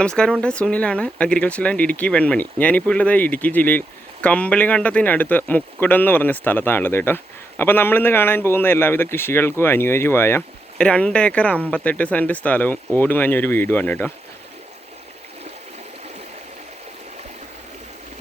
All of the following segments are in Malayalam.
നമസ്കാരമുണ്ട്. സുനിലാണ് അഗ്രികൾച്ചർ ലാൻഡ് ഇടുക്കി വെൺമണി. ഞാനിപ്പോൾ ഉള്ളത് ഇടുക്കി ജില്ലയിൽ കമ്പളികണ്ടത്തിനടുത്ത് മുക്കുടം എന്ന് പറഞ്ഞ സ്ഥലത്താണുള്ളത് കേട്ടോ. അപ്പോൾ നമ്മളിന്ന് കാണാൻ പോകുന്ന എല്ലാവിധ കൃഷികൾക്കും അനുയോജ്യമായ രണ്ട് ഏക്കർ അമ്പത്തെട്ട് സെന്റ് സ്ഥലവും ഓടുമാഞ്ഞ ഒരു വീടുമാണ് കേട്ടോ.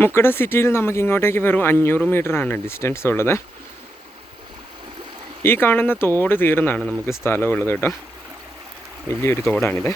മുക്കട സിറ്റിയിൽ നമുക്ക് ഇങ്ങോട്ടേക്ക് വെറും അഞ്ഞൂറ് മീറ്ററാണ് ഡിസ്റ്റൻസ് ഉള്ളത്. ഈ കാണുന്ന തോട് തീർന്നാണ് നമുക്ക് സ്ഥലമുള്ളത് കേട്ടോ. വലിയൊരു തോടാണിത്.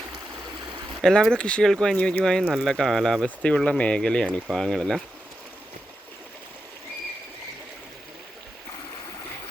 എല്ലാവിധ കൃഷികൾക്കും അനുയോജ്യമായ നല്ല കാലാവസ്ഥയുള്ള മേഖലയാണ് ഈ ഭാഗങ്ങളെല്ലാം.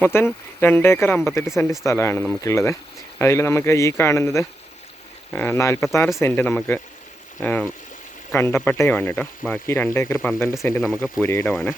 മൊത്തം രണ്ടേക്കർ അമ്പത്തെട്ട് സെന്റ് സ്ഥലമാണ് നമുക്കുള്ളത്. അതിൽ നമുക്ക് ഈ കാണുന്നത് നാൽപ്പത്താറ് സെന്റ് നമുക്ക് കണ്ടപ്പട്ടയുമാണ് കേട്ടോ. ബാക്കി രണ്ടേക്കർ പന്ത്രണ്ട് സെന്റ് നമുക്ക് പുരയിടമാണ്.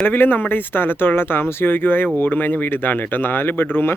നിലവിൽ നമ്മുടെ ഈ സ്ഥലത്തുള്ള താമസയോഗ്യമായ ഓടുമേഞ്ഞ വീട് ഇതാണ് കേട്ടോ. നാല് ബെഡ്റൂം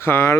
ഹാൾ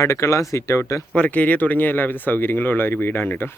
അടുക്കള സിറ്റ് ഔട്ട് വർക്ക് ഏരിയ തുടങ്ങിയ എല്ലാവിധ സൗകര്യങ്ങളും ഉള്ള ഒരു വീടാണ് കേട്ടോ.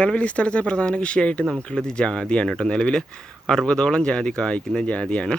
നിലവിൽ ഈ സ്ഥലത്തെ പ്രധാന കൃഷിയായിട്ട് നമുക്കുള്ളത് ജാതിയാണ് കേട്ടോ. നിലവിൽ അറുപതോളം ജാതി കായ്ക്കുന്ന ജാതിയാണ്.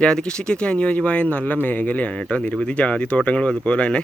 ജാതി കൃഷിക്കൊക്കെ അനുയോജ്യമായ നല്ല മേഖലയാണ് കേട്ടോ. നിരവധി ജാതി തോട്ടങ്ങളും അതുപോലെ തന്നെ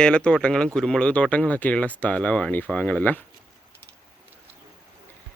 ഏലത്തോട്ടങ്ങളും കുരുമുളക് തോട്ടങ്ങളൊക്കെയുള്ള സ്ഥലമാണ് ഈ ഭാഗങ്ങളെല്ലാം.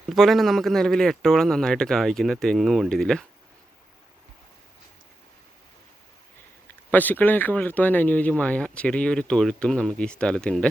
അതുപോലെ തന്നെ നമുക്ക് നിലവിൽ എട്ടോളം നന്നായിട്ട് കായ്ക്കുന്ന തെങ്ങും ഉണ്ട് ഇതിൽ പശുക്കളെയൊക്കെ വളർത്തുവാൻ അനുയോജ്യമായ ചെറിയൊരു തൊഴുത്തും നമുക്ക് ഈ സ്ഥലത്തുണ്ട്.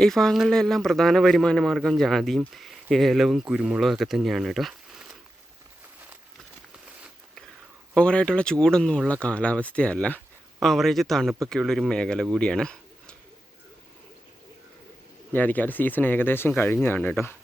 ഈ ഭാഗങ്ങളിലെല്ലാം പ്രധാന വരുമാന മാർഗം ജാതിയും ഏലവും കുരുമുളകും ഒക്കെ തന്നെയാണ് കേട്ടോ. ഓവറായിട്ടുള്ള ചൂടൊന്നും ഉള്ള കാലാവസ്ഥയല്ല. ആവറേജ് തണുപ്പൊക്കെ ഉള്ളൊരു മേഖല കൂടിയാണ്. ജാതിക്കാട് സീസൺ ഏകദേശം കഴിഞ്ഞതാണ് കേട്ടോ.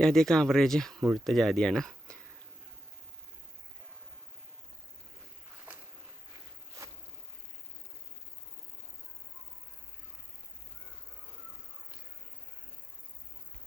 ജാതിയൊക്കെ ആവറേജ് മുഴുത്ത ജാതിയാണ്.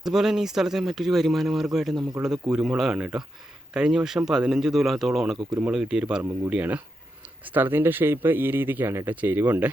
അതുപോലെ തന്നെ ഈ സ്ഥലത്തെ മറ്റൊരു വരുമാന മാർഗമായിട്ട് നമുക്കുള്ളത് കുരുമുളകാണ് കേട്ടോ. കഴിഞ്ഞ വർഷം പതിനഞ്ച് തുലാത്തോളം ഉണക്ക കുരുമുളക് കിട്ടിയൊരു പറമ്പും കൂടിയാണ്. സ്ഥലത്തിന്റെ ഷേപ്പ് ഈ രീതിക്കാണ് കേട്ടോ ചെരിവുണ്ട്.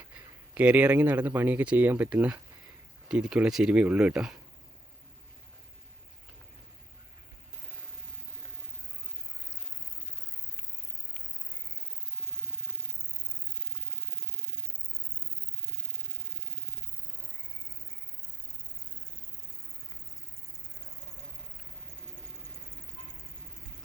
കയറി ഇറങ്ങി നടന്ന് പണിയൊക്കെ ചെയ്യാൻ പറ്റുന്ന രീതിക്കുള്ള ചെരുവേ ഉള്ളൂ കേട്ടോ.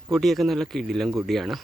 കൊടിയൊക്കെ നല്ല കിടിലം കൊടിയാണ്.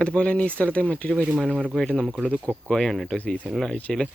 അതുപോലെ തന്നെ ഈ സ്ഥലത്തെ മറ്റൊരു വരുമാന മാർഗമായിട്ട് നമുക്കുള്ളത് കൊക്കോയാണ് കേട്ടോ. സീസണിൽ ആഴ്ചയിൽ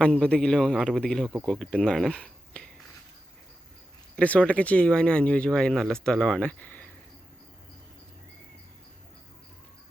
അൻപത് കിലോ അറുപത് കിലോ കൊക്കോ കിട്ടുന്നതാണ്. റിസോർട്ടൊക്കെ ചെയ്യുവാനും അനുയോജ്യമായ നല്ല സ്ഥലമാണ്.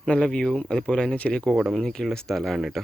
നല്ല വ്യൂവും അതുപോലെ തന്നെ ചെറിയ കോടമഞ്ഞൊക്കെയുള്ള സ്ഥലമാണ് കേട്ടോ.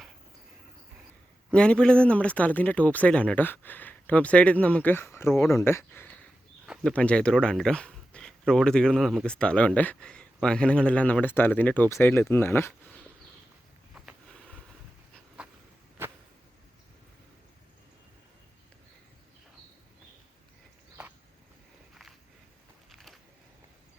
ഞാനിപ്പോൾ ഉള്ളത് നമ്മുടെ സ്ഥലത്തിന്റെ ടോപ്പ് സൈഡാണ് കേട്ടോ. ടോപ്പ് സൈഡിൽ നമുക്ക് റോഡുണ്ട്. ഇത് പഞ്ചായത്ത് റോഡാണ് കേട്ടോ. റോഡ് തീർന്ന് നമുക്ക് സ്ഥലമുണ്ട്. വാഹനങ്ങളെല്ലാം നമ്മുടെ സ്ഥലത്തിന്റെ ടോപ്പ് സൈഡിൽ എത്തുന്നതാണ്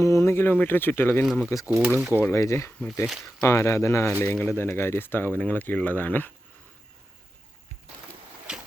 മൂന്ന് കിലോമീറ്റർ ചുറ്റളവിൽ നമുക്ക് സ്കൂളും കോളേജ് മറ്റേ ആരാധനാലയങ്ങൾ ധനകാര്യ സ്ഥാപനങ്ങളൊക്കെ ഉള്ളതാണ്.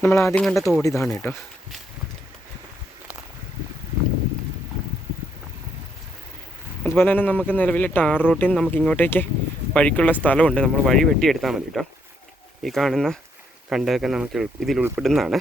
നമ്മൾ ആദ്യം കണ്ട തോട് ഇതാണ് കേട്ടോ. അതുപോലെ തന്നെ നമുക്ക് നിലവിൽ ടാർ റൂട്ടിൽ നമുക്ക് ഇങ്ങോട്ടേക്ക് വഴിക്കുള്ള സ്ഥലമുണ്ട്. നമ്മൾ വഴി വെട്ടിയെടുത്താൽ മതി കേട്ടോ. ഈ കാണുന്ന കണ്ടൊക്കെ നമുക്ക് ഇതിൽ ഉൾപ്പെടുന്നതാണ്.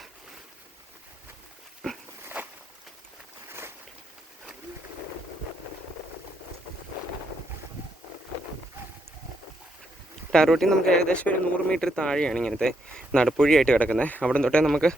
ടാർ റൂട്ടിൽ നമുക്ക് ഏകദേശം ഒരു നൂറ് മീറ്റർ താഴെയാണ് ഇങ്ങനത്തെ നടപ്പുഴിയായിട്ട് കിടക്കുന്നത്. അവിടെ തൊട്ടേ നമുക്ക്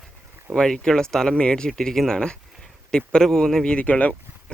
വഴിക്കുള്ള സ്ഥലം മേടിച്ചിട്ടിരിക്കുന്നതാണ്. ടിപ്പർ പോകുന്ന വീതിക്കുള്ള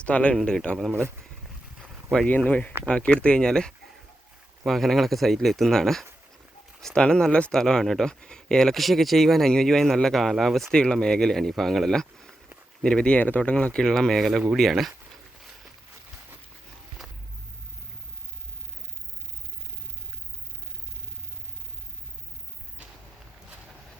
സ്ഥലം ഉണ്ട് കേട്ടോ അപ്പോൾ നമ്മൾ വഴിയെന്ന് ആക്കിയെടുത്ത് കഴിഞ്ഞാൽ വാഹനങ്ങളൊക്കെ സൈറ്റിൽ എത്തുന്നതാണ്. സ്ഥലം നല്ല സ്ഥലമാണ് കേട്ടോ. ഏലകൃഷിയൊക്കെ ചെയ്യുവാൻ അനുയോജ്യമായ നല്ല കാലാവസ്ഥയുള്ള മേഖലയാണ് ഈ ഭാഗങ്ങളെല്ലാം. നിരവധി ഏലത്തോട്ടങ്ങളൊക്കെ ഉള്ള മേഖല കൂടിയാണ്.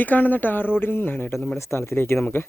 ഈ കാണുന്ന ടാർ റോഡിൽ നിന്നാണ് കേട്ടോ നമ്മുടെ സ്ഥലത്തിലേക്ക് നമുക്ക്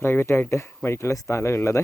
പ്രൈവറ്റായിട്ട് വഴിക്കുള്ള സ്ഥലമുള്ളത്.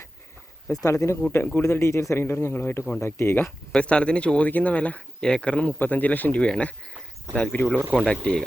സ്ഥലത്തിന്റെ കൂട്ട കൂടുതൽ ഡീറ്റെയിൽസ് അറിയേണ്ടവർ ഞങ്ങളുമായിട്ട് കോൺടാക്ട് ചെയ്യുക. സ്ഥലത്തിന് ചോദിക്കുന്ന വില ഏക്കറിന് മുപ്പത്തഞ്ച് ലക്ഷം രൂപയാണ്. താല്പര്യമുള്ളവർ കോൺടാക്ട് ചെയ്യുക.